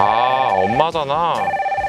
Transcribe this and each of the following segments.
아 엄마잖아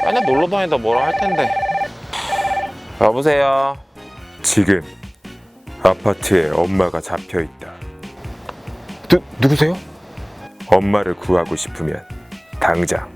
맨날 놀러 다니다 뭐라 할 텐데 여보세요 지금 아파트에 엄마가 잡혀 있다. 누, 누구세요? 엄마를 구하고 싶으면 당장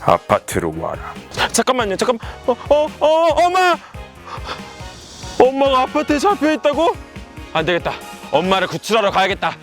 아파트로 와라. 잠깐만요 잠깐 어, 어, 어 엄마 엄마가 아파트에 잡혀 있다고? 안 되겠다 엄마를 구출하러 가야겠다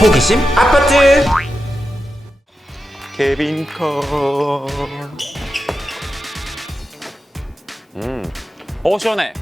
호기심 아파트 케빈 컷 음. 어 시원해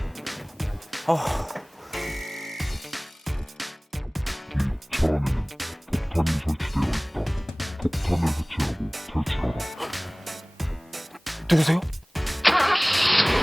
누구세요?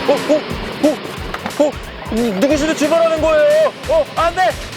어, 어, 어, 어, 누구신데 출발하는 거예요? 어, 안 돼!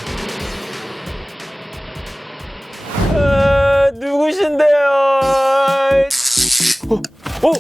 누구신데요? 어, 어,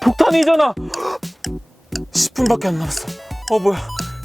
폭탄이잖아! 10분밖에 안 남았어. 어, 뭐야.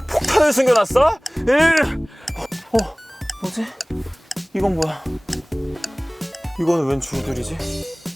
폭탄을 숨겨놨어? 일! 어, 뭐지? 이건 뭐야? 이거는 웬 줄들이지?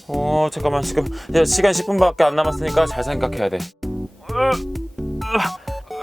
어 잠깐만 지금 야, 시간 10분밖에 안 남았으니까 잘 생각해야 돼.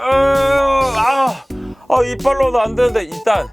아, 아 이빨로도 안 되는데 일단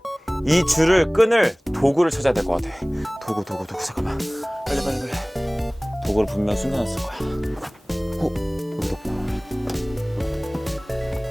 이 줄을 끊을 도구를 찾아야 될 것 같아. 도구 도구 도구 잠깐만 빨리 빨리 빨리 도구를 분명 숨겨놨을 거야. 어 여기 도구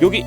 여기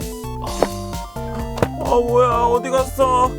아 뭐야 어디 갔어?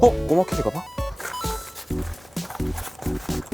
어 캐리 가봐.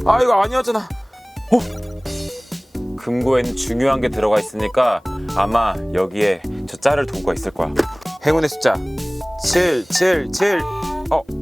아 이거 아니었잖아. 어? 금고에는 중요한 게 들어가 있으니까 아마 여기에 저 짤을 도구가 있을 거야. 행운의 숫자 7, 7, 7. 어?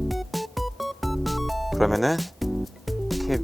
그러면은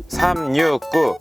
3, 6, 9.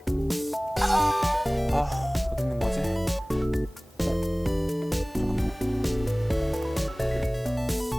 아 있는 거지?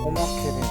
꼬마 스티커.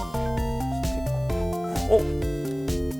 어?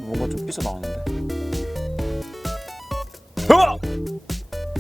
뭔가 좀 삐져 나왔는데. 어!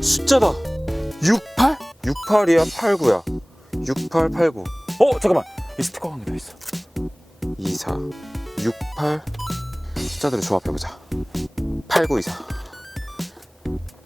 숫자다. 68? 68이야, 89야. 68, 89. 어, 잠깐만. 이 스티커 관계도 있어. 24, 68. 숫자들을 조합해보자. 89, 24.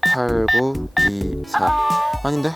89, 24. 아닌데?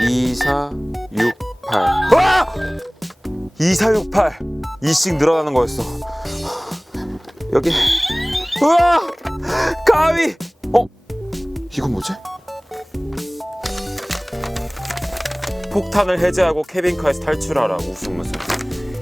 24, 68. 와! 2468. 2씩 늘어나는 거였어. 여기. 우와! 가위! 어? 이건 뭐지? 폭탄을 해제하고 케빈카에서 탈출하라 웃음 웃음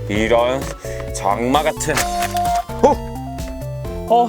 이런 장마 같은 어? 어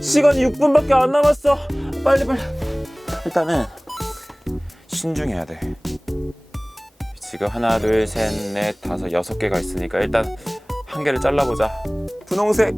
시간이 6분밖에 안 남았어 빨리 빨리 일단은 신중해야 돼 지금 하나 둘 셋 넷 다섯 여섯 개가 있으니까 일단 한 개를 잘라보자 분홍색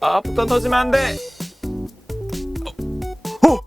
아 폭탄 터지면 안돼 어?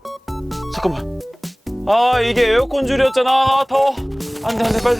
잠깐만. 아 이게 에어컨 줄이었잖아. 아, 더워. 안돼 안돼 빨리.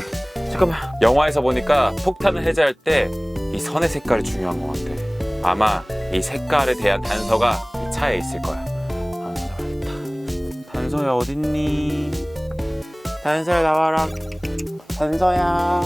잠깐만. 영화에서 보니까 폭탄을 해제할 때 이 선의 색깔이 중요한 것 같아. 아마 이 색깔에 대한 단서가 이 차에 있을 거야. 아, 찾아봐야겠다. 단서야 어딨니? 단서야 나와라. 단서야.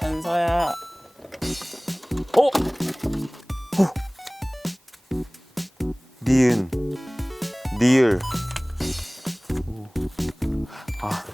단서야. 어? 어? 니은, 니을. 오. 아,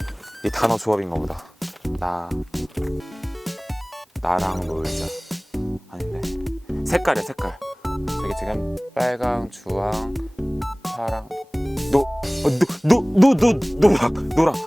이 단어 조합인가 보다. 나, 나랑 놀자. 아닌데. 색깔이야, 색깔. 저기 지금 빨강, 주황, 파랑, 노, 어, 노랑, 노랑,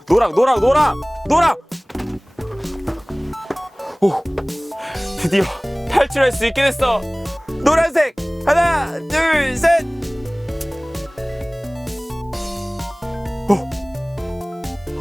노랑, 노랑, 노랑, 노랑. 오, 드디어 탈출할 수 있게 됐어. 노란색 하나, 둘, 셋.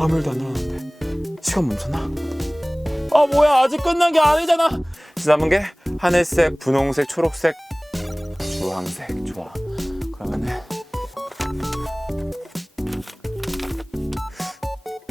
아무 일도 안 일어났는데 시간 멈췄나? 아 뭐야. 아직 끝난 게 아니잖아. 남은 게 하늘색, 분홍색, 초록색, 주황색. 좋아. 그러면은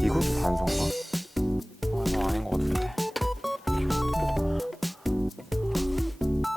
이것도 단서인가? 아 이거 아닌 것 같은데.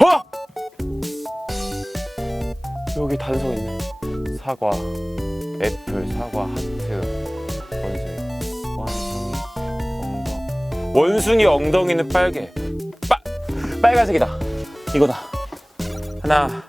어! 여기 단서 있네. 사과 애플, 사과, 하트 원숭이 엉덩이는 빨개. 빠, 빨간색이다. 이거다. 하나,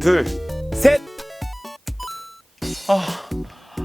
둘, 셋. 아,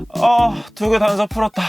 아, 두 개 단서 풀었다.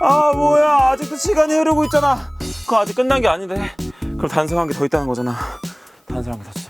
아, 뭐야. 아직도 시간이 흐르고 있잖아. 그거 아직 끝난 게 아닌데. 그럼 단서 한 개 더 있다는 거잖아. 단서 한 개 더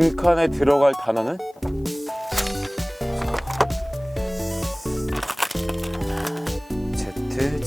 빈칸에 들어갈 단어는? Z, J,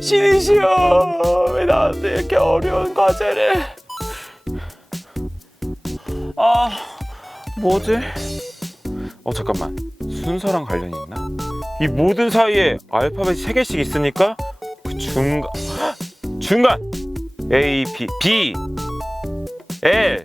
신이시여 왜 나한테 이렇게 어려운 과제를 아 뭐지? 어 잠깐만 순서랑 관련이 있나? 이 모든 사이에 알파벳이 세 개씩 있으니까 그 중간 중간 A B B. L.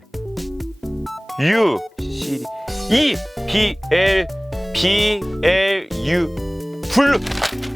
U. C E. B L. B L. U. 블루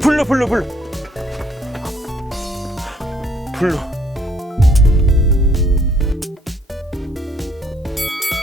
블루 블루 블루 블루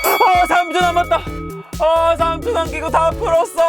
아 3초 남았다. 아 3초 남기고 다 풀었어.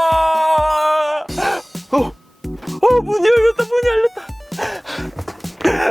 어, 어 문이 열렸다 문이 열렸다.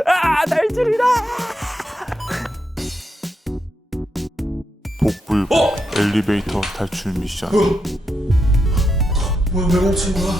아 탈출이다 복불복 어? 엘리베이터 탈출 미션. 뭐야 왜 멈춘 거야?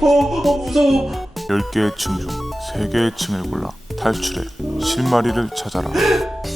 어, 어 무서워. 10개의 층 중 3개의 층을 골라 탈출해 실마리를 찾아라.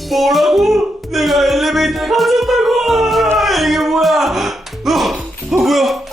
뭐라고? 내가 엘리베이터에 갇혔다고! 이게 뭐야? 어, 어 뭐야?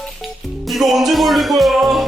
이거 언제 걸린 거야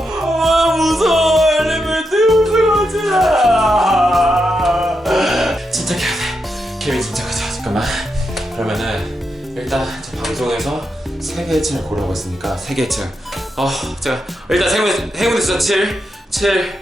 세 개의 층을 고르고 있으니까 세 개의 층 어, 제가 일단 행운, 행운의 숫자 7 7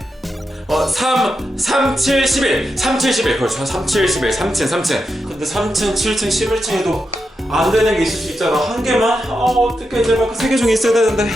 어, 3, 3, 7, 11 3, 7, 11 그렇죠 3, 7, 11 3층 3층 근데 3층, 7층, 11층에도 안 되는 게 있을 수 있잖아. 한 개만? 아 어떡해. 제발 그 세 개 중에 있어야 되는데.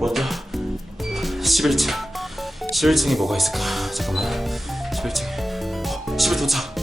먼저 11층. 11층에 뭐가 있을까? 잠깐만. 11층에. 어, 11 도착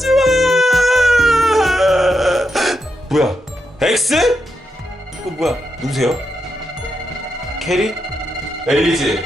오지마! 오지마 뭐야? X? 어 뭐야? 누구세요? 캐리? 엘리지.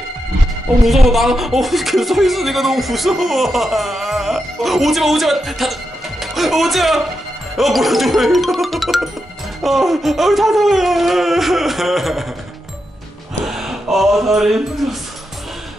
어 무서워. 나어 계속 서 있으니까 너무 무서워. 어, 오지 마 오지 마. 다들 오지 마. 어 뭐야 누구예요 어 닫아요. 아 다리 힘들었어.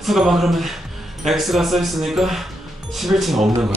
잠깐만 그러면 X가 써 있으니까 11층 없는 거야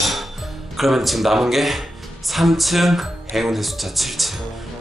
그러면 지금 남은 게 3층 행운의 숫자 7층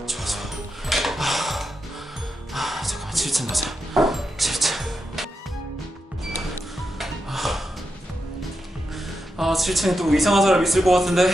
좋아 좋아 아, 아 잠깐만 7층 가자 7층 아 7층에 또 이상한 사람 있을 것 같은데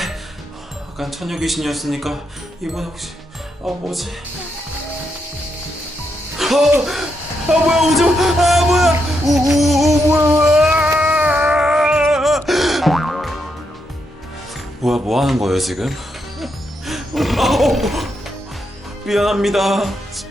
약간 처녀 귀신이었으니까 이번 혹시 아 뭐지 아, 아 뭐야 오줌 아 뭐야 오오 뭐야 뭐야 뭐 하는 거예요 지금? 아우, 미안합니다.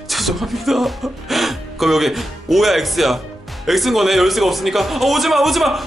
죄송합니다. 그럼 여기 O야 X야. X인 거네. 열쇠가 없으니까. 아, 오지 마 오지 마!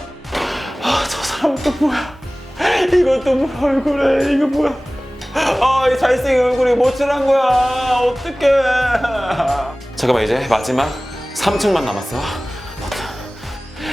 아 저 사람은 또 뭐야? 이건 또뭐 얼굴에 이거 뭐야? 아이 잘생긴 얼굴이 뭐칠한 거야? 어떡해. 잠깐만 이제 마지막 3층만 남았어.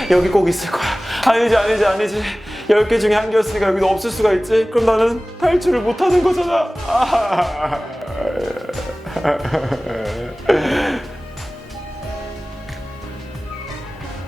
여기 꼭 있을 거야. 아니지 아니지 아니지 10개 중에 한 개였으니까 여기도 없을 수가 있지? 그럼 나는 탈출을 못하는 거잖아. 아.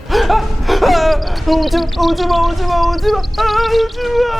아, 오지 마 오지 마 오지 마 오지 마. 아, 오지 마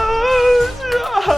오지 마.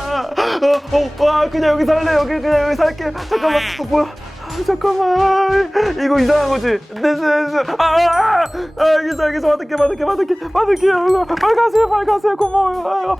어, 어, 아, 그냥 여기 살래. 여기 그냥 여기 살게. 잠깐만. 어, 뭐야? 아, 아, 잠깐만. 이거 이상한 거지? 됐어 됐어. 아, 아, 아, 아 여기서 여기서 받을게 받을게 받을게. 받을게 빨간색 빨간색 고마워요.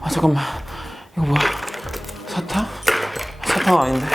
아 잠깐만. 이거 뭐야? 사탕? 사탕 아닌데.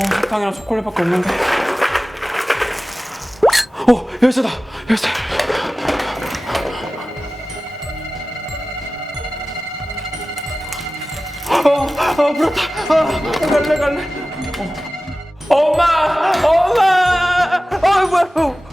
어 사탕이랑 초콜릿밖에 없는데. 어 열쇠다. 열쇠. 아, 아, 불었다. 아 갈래 갈래. 어. 엄마 엄마. 아 뭐야? 어.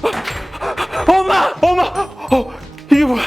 엄마 엄마. 어 이게 뭐야?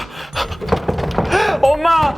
엄마.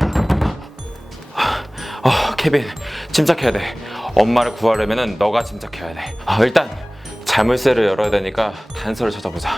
어 케빈 침착해야 돼. 엄마를 구하려면은 너가 침착해야 돼. 아 일단 자물쇠를 열어야 되니까 단서를 찾아보자.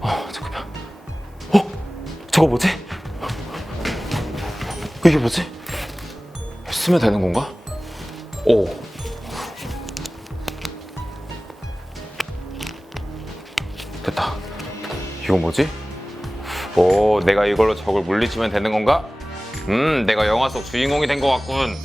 어 잠깐만. 어 저거 뭐지? 이게 뭐지? 쓰면 되는 건가? 오. 됐다. 이건 뭐지? 오, 내가 이걸로 적을 물리치면 되는 건가? 음, 내가 영화 속 주인공이 된 것 같군.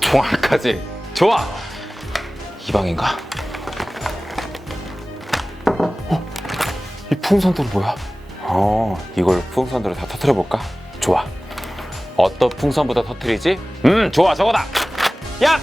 총알까지. 좋아. 이 방인가? 어, 이 풍선들은 뭐야? 어, 이걸 풍선으로 다 터트려 볼까? 좋아. 어떤 풍선부터 터트리지? 음, 좋아, 저거다. 야,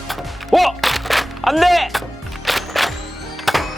어, 안 돼.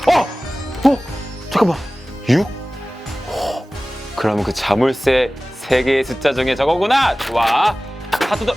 어, 어, 잠깐만. 6? 어, 그럼 그 자물쇠 세 개의 숫자 중에 저거구나. 좋아. 다 뜯어.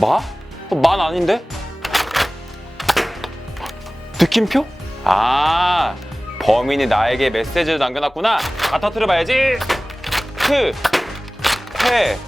마? 어, 만 아닌데? 느낌표? 아, 범인이 나에게 메시지를 남겨놨구나. 다 터트려봐야지. 크, 패,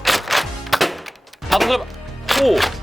다 터트려봐. 5,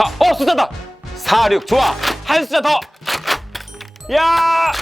4, 어, 숫자다! 4, 6, 좋아. 한 숫자 더. 야!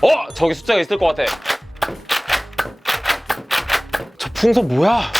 어, 저기 숫자가 있을 것 같아. 저 풍선 뭐야?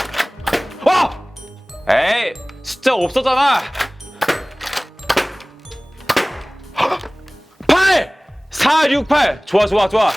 어! 에이, 숫자 없었잖아. 8! 4, 6, 8. 좋아, 좋아, 좋아.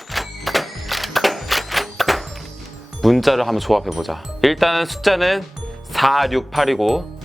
문자를 한번 조합해보자. 일단은 숫자는 4, 6, 8이고,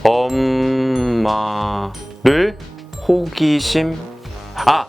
엄마를 호기심, 아,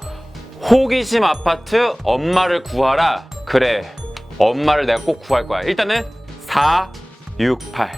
호기심 아파트 엄마를 구하라. 그래, 엄마를 내가 꼭 구할 거야. 일단은 4, 6, 8.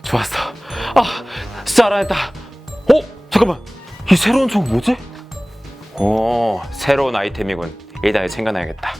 좋았어. 아, 알아냈다. 어? 잠깐만. 이 새로운 총 뭐지? 오, 새로운 아이템이군. 일단 이거 챙겨놔야겠다.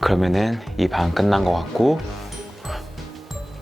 그러면은 이 방 끝난 것 같고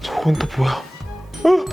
저건 또 뭐야? 어?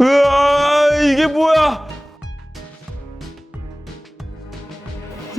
으아 이게 뭐야?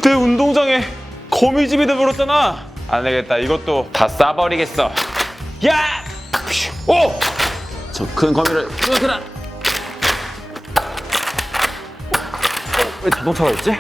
내 운동장에 거미집이 돼버렸잖아. 안 되겠다. 이것도 다 싸버리겠어. 야! 오! 저 큰 거미를 끊어라. 왜 자동차가 있지?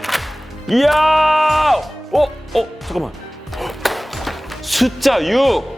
이야! 어? 어? 잠깐만. 숫자 6!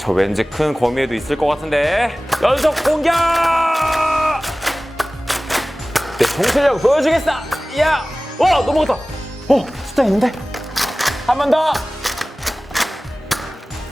저 왠지 큰 거미에도 있을 것 같은데. 연속 공격! 내 정실력 보여주겠어! 야! 어! 넘어갔다! 어! 숫자 있는데? 한 번 더!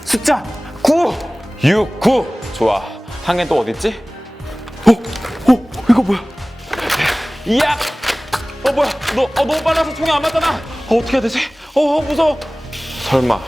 숫자 9! 6, 9! 좋아. 한개또 어딨지? 어? 어? 이거 뭐야? 이야! 어 뭐야? 너 어, 너무 빨라서 총이 안 맞잖아. 어, 어떻게 해야 되지? 어, 어 무서워. 설마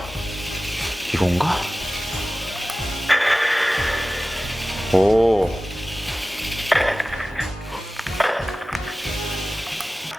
이건가? 오.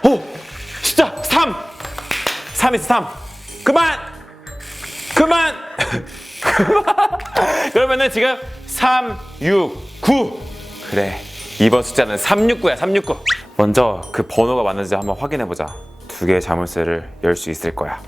오! 숫자 3! 3 있어 3. 그만! 그만! 그만! 그러면은 지금 3, 6, 9. 그래. 이번 숫자는 369야, 369. 먼저 그 번호가 맞는지 한번 확인해 보자. 두 개의 자물쇠를 열 수 있을 거야.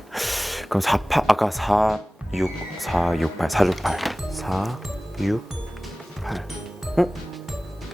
그럼 4, 8, 아까 4, 6, 4, 6, 8, 4, 6, 8. 4, 6, 8. 어?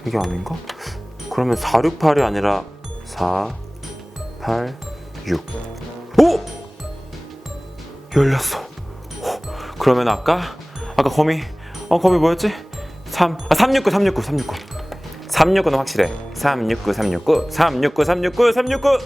이게 아닌가? 그러면 4, 6, 8이 아니라 4, 8, 6. 오! 열렸어. 어, 그러면 아까 아까 거미 어 거미 뭐였지? 3 아, 369 369 369 369는 확실해 369 369 369 369 369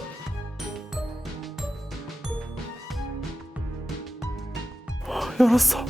열었어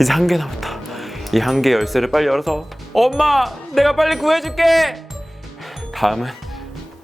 이제 한 개 남았다 이한개 열쇠를 빨리 열어서 엄마 내가 빨리 구해줄게 다음은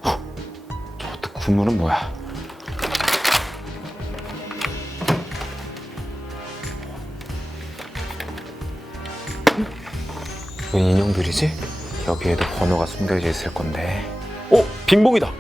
어, 저것도 구물은 뭐야 웬 인형들이지? 여기에도 번호가 숨겨져 있을 건데. 오, 빙봉이다.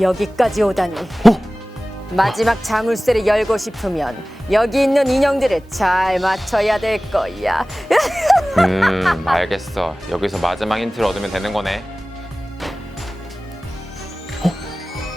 여기까지 오다니 마지막 자물쇠를 열고 싶으면 여기 있는 인형들을 잘 맞춰야 될 거야. 음 알겠어 여기서 마지막 힌트를 얻으면 되는 거네 어?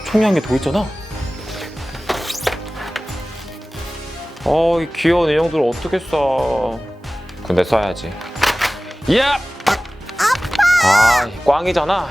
총이 한개더 있잖아 어 이 귀여운 인형들 어떻게 써 근데 써야지 야! 아빠! 아 꽝이잖아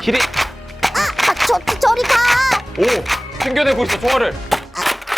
길이 아, 저, 저리 가! 오! 챙겨내고 있어 총알을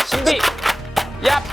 신비! 야!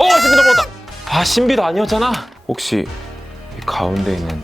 어 신비 넘어갔다 아 신비도 아니었잖아 혹시 이 가운데 있는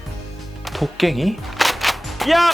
토깽이? 야!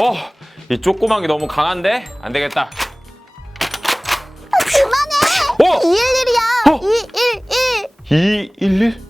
어! 이 조그만 게 너무 강한데? 안 되겠다 그만해! 어! 211이야! 어? 211! 211?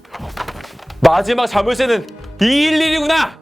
마지막 자물쇠는 211이구나!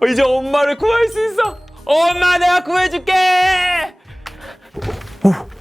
어, 이제 엄마를 구할 수 있어! 엄마 내가 구해줄게! 오.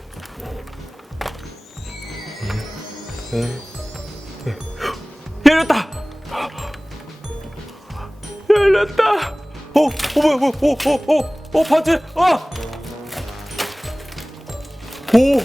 열렸다! 열렸다! 어, 어 뭐야 뭐야 어, 어, 어, 어 봤지? 어! 오!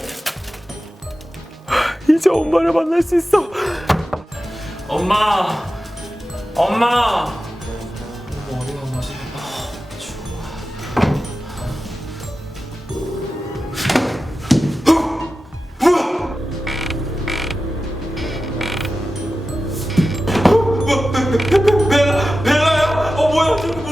이제 엄마를 만날 수 있어. 엄마, 엄마.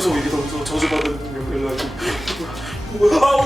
무서워, 이게 더 무서워. 저주받은 벨라. 뭐야? 아,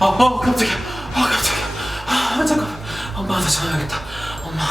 아, 어, 깜짝이야. 아, 깜짝이야. 아, 잠깐. 엄마한테 전화해야겠다. 엄마.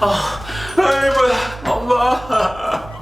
아, 아이 뭐야, 엄마.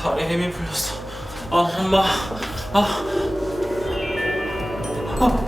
다리에 힘이 풀렸어. 아, 엄마. 아, 아,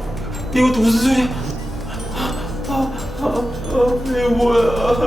이것도 무슨 소리야? 아, 아, 아, 이거 뭐야? 아,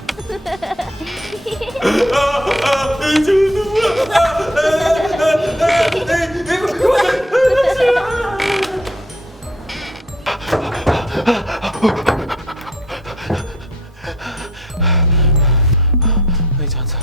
아, 아, 아, 이거, 이제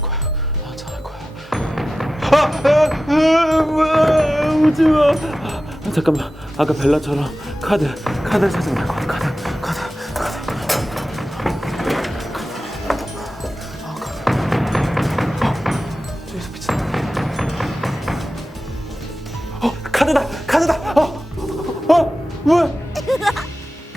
거야. 안 살할 거야. 아, 아, 아. 아, 잠깐만. 아까 벨라처럼 카드, 카드를 찾으면 될것 같아. 카드, 카드, 카드.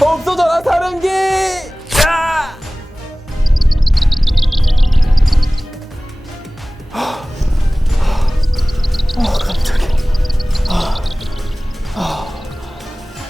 없어져라 사랑기! 야! 아, 깜짝이야. 아, 아,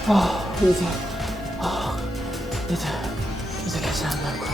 아, 이제, 아, 이제, 이제 괜찮을 거야.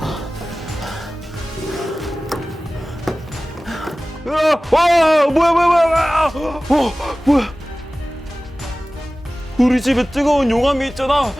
아, 와, 뭐야, 뭐야, 뭐야, 뭐야, 어, 뭐야? 우리 집에 뜨거운 용암이 있잖아.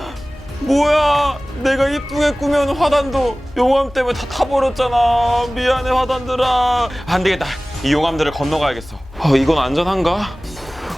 뭐야? 내가 이쁘게 꾸며놓은 화단도 용암 때문에 다 타버렸잖아. 미안해 화단들아. 안 되겠다. 이 용암들을 건너가야겠어. 어, 이건 안전한가?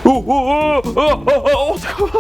오, 오, 오, 오, 오, 오, 오, 잠깐만.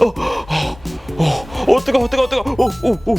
어, 어, 어, 어, 뜨거, 워 뜨거, 워 뜨거. 워 오, 오, 오,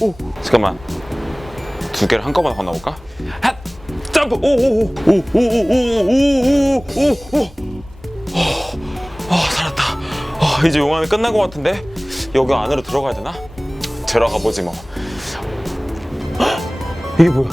오, 오. 잠깐만. 두 개를 한꺼번에 건너볼까? 핫, 점프. 오, 오, 오, 오, 오, 오, 오, 오, 오, 오, 오. 아 아, 이제 용암이 끝난 것 같은데 여기 안으로 들어가야 되나? 들어가 보지 뭐. 헉! 이게 뭐야?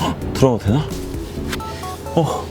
헉, 들어가도 되나? 어,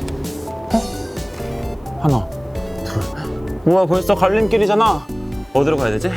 어, 하나, 둘. 우와 벌써 갈림길이잖아. 어디로 가야 되지?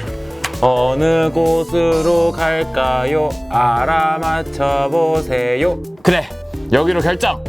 어느 곳으로 갈까요? 알아맞혀 보세요. 그래, 여기로 결정.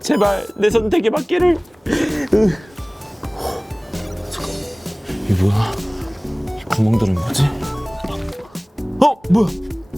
제발 내 선택이 맞기를. 이게 뭐야? 이 구멍들은 뭐지? 어 뭐야?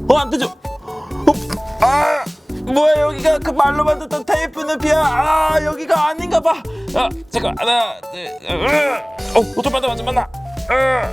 어안 뜨죠? 어, 아 뭐야 여기가 그 말로만 듣던 테이프 늪이야. 아 여기가 아닌가 봐. 아 잠깐 하나 둘, 으, 어 오줌 마다 오줌 마다. 아,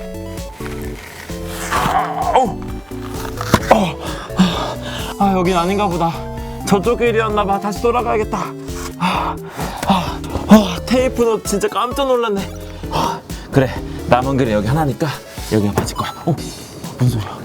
어, 어, 아 여긴 아닌가 보다. 저쪽 길이었나 봐. 다시 돌아가야겠다. 아, 아, 아, 테이프 너 진짜 깜짝 놀랐네. 아, 그래 남은 길이 여기 하나니까 여기가 맞을 거야. 어, 무슨 소리야?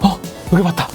어, 여기 맞다.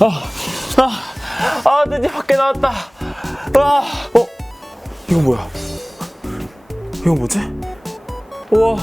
아, 아, 아, 드디어 밖에 나왔다. 와, 어, 이거 뭐야? 이거 뭐지? 우와,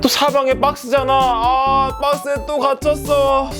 또 사방에 박스잖아. 아, 박스에 또 갇혔어.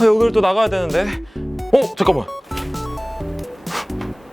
아, 여기를 또 나가야 되는데. 어, 잠깐만.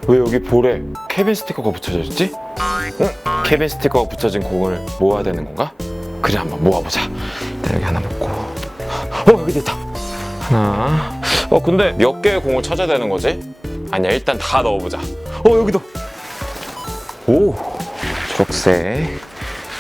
왜 여기 볼에 케빈 스티커가 붙여져 있지? 응? 케빈 스티커가 붙여진 공을 모아야 되는 건가? 그래, 한번 모아보자. 일단 여기 하나 먹고. 어, 여기 있다. 하나. 어, 근데 몇 개의 공을 찾아야 되는 거지? 아니야, 일단 다 넣어보자. 어, 여기도. 오, 초록색.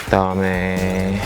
그 다음에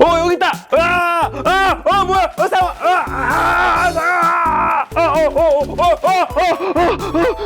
어 여기 있다. 아, 아, 아 뭐야? 어 사와. 아, 아, 아, 아,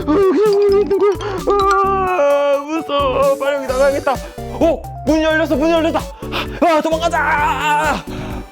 그냥 있는 거야. 무서워. 빨리 여기 나가야겠다. 오, 문 열렸어, 문 열렸다. 아, 도망가자.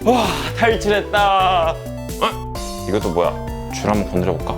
와, 탈출했다. 어? 이것도 뭐야? 줄 한번 건드려 볼까?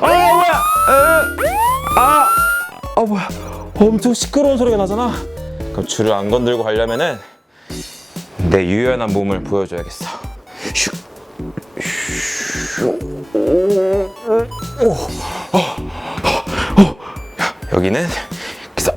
아, 뭐야? 에, 아, 아 뭐야? 엄청 시끄러운 소리가 나잖아. 그럼 줄을 안 건들고 가려면은 내 유연한 몸을 보여줘야겠어. 여기는 기사.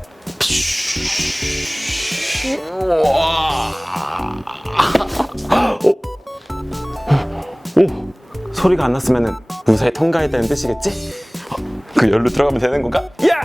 소리가 안 났으면은 무사히 통과했다는 뜻이겠지? 어, 그 열로 들어가면 되는 건가? 야!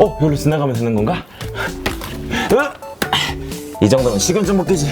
어, 열로 지나가면 되는 건가? 으! 이 정도면 식은 좀 먹기지.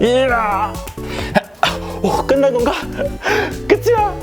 이라! 어, 끝난 건가? 끝이야!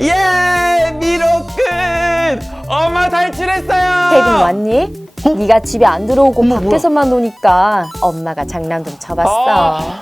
예! 미로 끝! 엄마 탈출했어요! 태균 왔니? 네가 집에 안 들어오고 밖에서만 노니까 엄마가 장난 좀 쳐봤어. 아.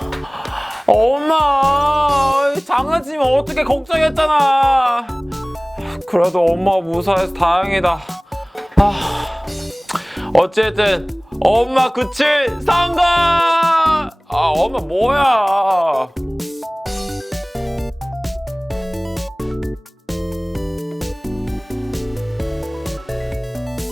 엄마! 장난치면 어떻게 걱정했잖아! 그래도 엄마가 무사해서 다행이다. 아, 어쨌든 엄마 그칠 성공! 아 엄마 뭐야?